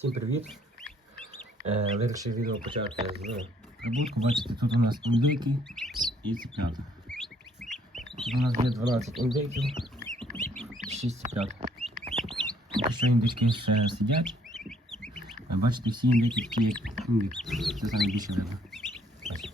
Всім привіт! Е, вирішив відео почати з прибутку. Бачите, тут у нас індейки і цеплята. Тут у нас є 12 індейків, 6 цеплят. Поки що індички ще сидять. Бачите, всі індейки такі як індик. Це саме більше риба. Ось.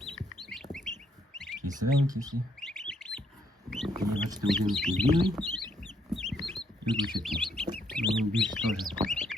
Такі сиренькі всі. Є, бачите, один білий. більш теж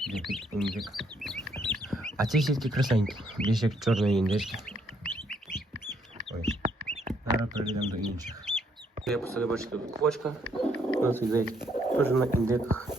як індик. А ці всі такі красенькі, більш як чорної індички. Ось. Зараз перейдемо до інших. Я посадив, бачите, тут квочка. У нас іде теж на індиках.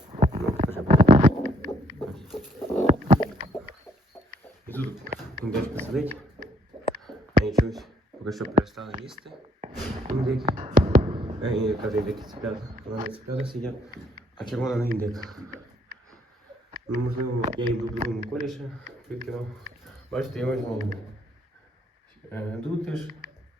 Ну, теж Ось. І тут індичка сидить. Я чусь, поки що перестали їсти індики. Е, і каже, індики цеплята. Вона на цеплята сидять, А червона на індиках. Ну, можливо, я йду в другому колі ще викинув. Бачите, я ось голову. Дутиш,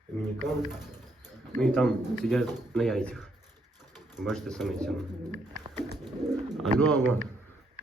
Домінікан. Ну і там сидять на яйцях. Бачите, самиця. А нова,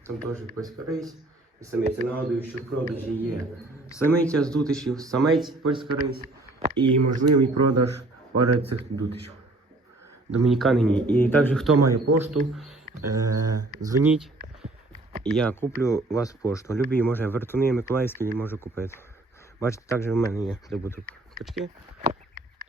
там теж польська рись. І самиця нагадую, що в продажі є самиця з дутишів, самець польська рись і можливий продаж пари цих дутишів. Домінікани ні. І також хто має пошту, е. Я куплю вас пошту. Любі, може, вертуни Миколаївські можу купити. Бачите, також в мене є добуток качки.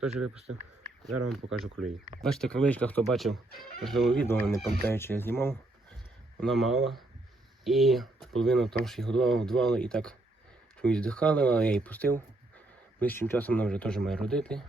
Теж випустив. Зараз вам покажу кролі. Бачите, кроличка, хто бачив можливо відео, не пам'ятаю, чи я знімав. Вона мала. І половину там ще годували, годували і так чомусь здихали, але я її пустив. Ближчим часом вона вже теж має родити.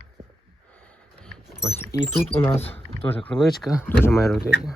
Ось. І тут у нас теж кроличка, теж має родити.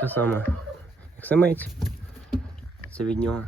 Те саме, як самець. Це від нього.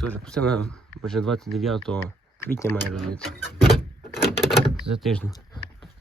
Теж пустила вже 29 квітня має родити. За тиждень.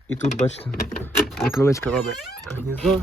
І тут, бачите, кроличка робить гніздо.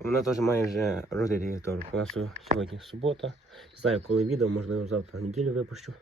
Вона теж має вже родити вівторок. У нас сьогодні субота. Знаю, коли відео, можливо, завтра в неділю випущу.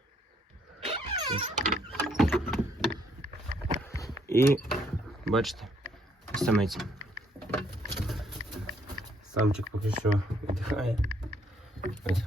І бачите, самець. Самчик поки що віддихає. Ось.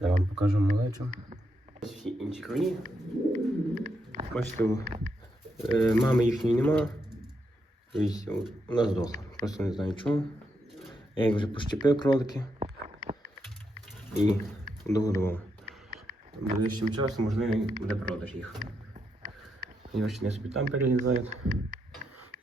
Я вам покажу малечу. Ось всі інші коні. Бачите, е, мами їхньої нема. Тобто вона здохла. Просто не знаю чому. Я їх вже пощепив кролики і догодував. Ближчим часом можливо буде продаж їх. І ось вони собі там перелізають.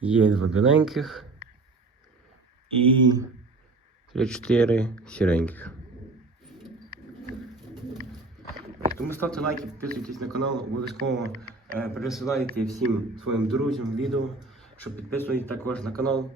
Є два біленьких і 3-4 сіреньких. Тому ставте лайки, підписуйтесь на канал, обов'язково е, пересилайте всім своїм друзям відео, щоб підписували також на канал.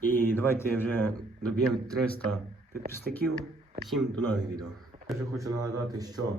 І давайте вже доб'ємо 300 підписників. Всім до нових відео. Я вже хочу нагадати, що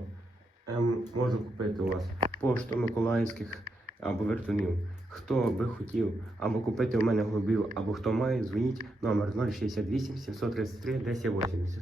я можу купити у вас пошту Миколаївських або вертунів. Хто би хотів або купити у мене голубів, або хто має, дзвоніть номер 068 733 1080.